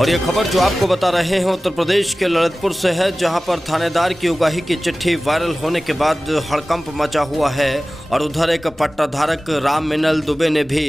और ये खबर जो आपको बता रहे हैं, उत्तर प्रदेश के ललितपुर से है, जहाँ पर थानेदार की उगाही की चिट्ठी वायरल होने के बाद हड़कंप मचा हुआ है और उधर एक पट्टाधारक राम मिनल दुबे ने भी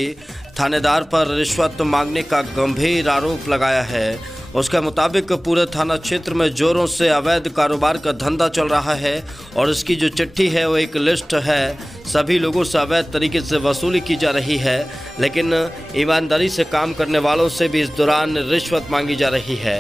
थानेदार पर रिश्वत मांगने का गंभीर आरोप लगाया है। उसके मुताबिक पूरे थाना क्षेत्र में जोरों से अवैध कारोबार का धंधा चल रहा है और इसकी जो चिट्ठी है वो एक लिस्ट है। सभी लोगों से अवैध तरीके से वसूली की जा रही है, लेकिन ईमानदारी से काम करने वालों से भी इस दौरान रिश्वत मांगी जा रही है।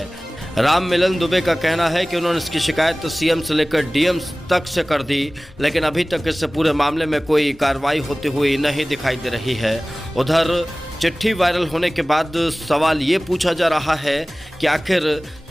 राम मिलन दुबे का कहना है कि उन्होंने इसकी शिकायत तो सीएम से लेकर डीएम तक से कर दी, लेकिन अभी तक इस पूरे मामले में कोई कार्रवाई होती हुई नहीं दिखाई दे रही है। उधर चिट्ठी वायरल होने के बाद सवाल ये पूछा जा रहा है कि आखिर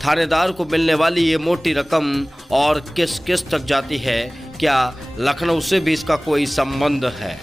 थानेदार को मिलने वाली ये मोटी रकम और किस किस तक जाती है? क्या लखनऊ से भी इसका कोई संबंध है?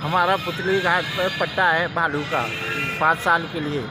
हमारा पुतली घाट पर पट्टा है भालू का, पाँच साल के लिए।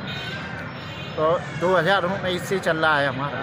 तो दो हज़ार उन्नीस से चल रहा है हमारा।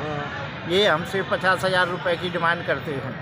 ये हमसे पचास हज़ार रुपये की डिमांड करते हैं।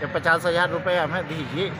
कि पचास हज़ार रुपये हमें दीजिए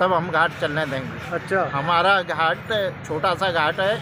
तब हम घाट चलने देंगे। अच्छा। हमारा घाट छोटा सा घाट है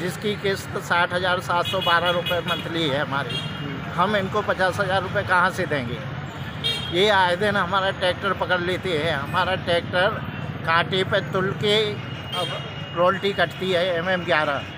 जिसकी किस्त साठ हज़ार सात सौ बारह रुपये मंथली है हमारी। हम इनको पचास हज़ार रुपये कहाँ से देंगे? ये आए दिन हमारा ट्रैक्टर पकड़ लेते हैं। हमारा ट्रैक्टर कांटे पे तुल के अब रोल्टी कटती है एम एम ग्यारह।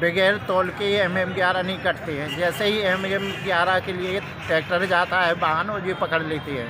बगैर तोल के एम एम ग्यारह नहीं कटते हैं। जैसे ही एम एम ग्यारह के लिए ट्रैक्टर जाता है वाहन और ये पकड़ लेते हैं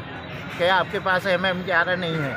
कि आपके पास एम एम ग्यारह नहीं है।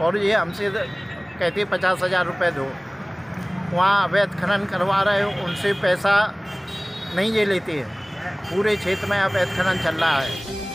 और ये हमसे कहते हैं पचास हज़ार रुपये दो। वहाँ अवैध खनन करवा रहे हो, उनसे पैसा नहीं ये लेते हैं। पूरे क्षेत्र में अवैध खनन चल रहा है।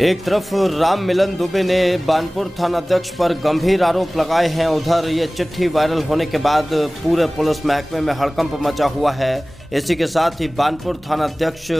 एक तरफ़ राम मिलन दुबे ने बानपुर थानाध्यक्ष पर गंभीर आरोप लगाए हैं, उधर ये चिट्ठी वायरल होने के बाद पूरे पुलिस महकमे में हड़कंप मचा हुआ है। इसी के साथ ही बानपुर थानाध्यक्ष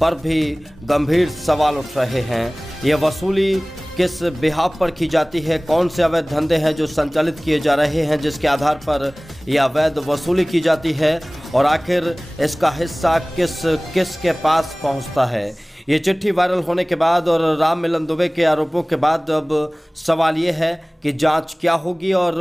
पर भी गंभीर सवाल उठ रहे हैं। ये वसूली किस बिहाव पर की जाती है? कौन से अवैध धंधे हैं जो संचालित किए जा रहे हैं, जिसके आधार पर यह अवैध वसूली की जाती है? और आखिर इसका हिस्सा किस किस के पास पहुँचता है? ये चिट्ठी वायरल होने के बाद और राम मिलन दुबे के आरोपों के बाद अब सवाल ये है कि जाँच क्या होगी और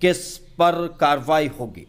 किस पर कार्रवाई होगी।